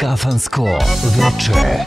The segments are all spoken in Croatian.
Kafansko veče.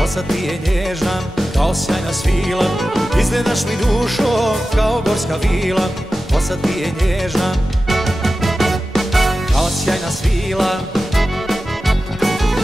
Kosa ti je nježna, kao sjajna svila. Izgledaš mi dušo, kao gorska vila. Kosa ti je nježna, kao sjajna svila.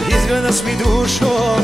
Izgledaš mi dušo,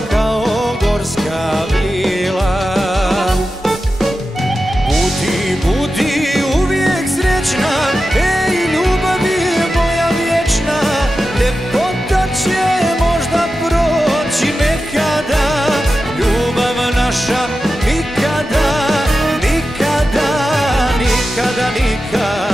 America.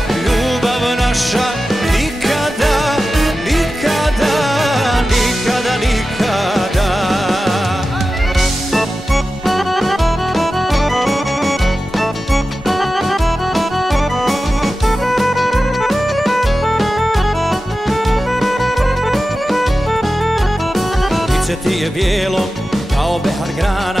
Lice ti je bijelo kao behar grana.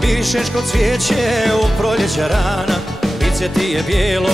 Mirišeš kod cvijeće u proljeća rana. Lice ti je bijelo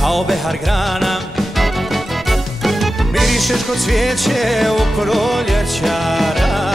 kao behar grana. Mirišeš kod cvijeće u proljeća rana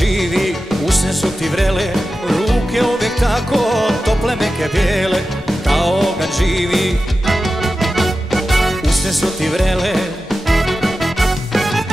živi Usne su ti vrele, ruke uvijek tako Tople meke bijele, kao ga živi. Usne su ti vrele,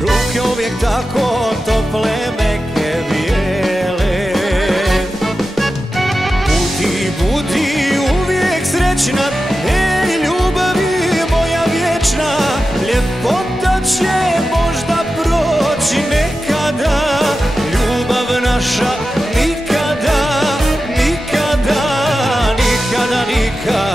ruke uvijek tako Tople meke bijele. Budi, budi uvijek srećna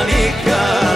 何か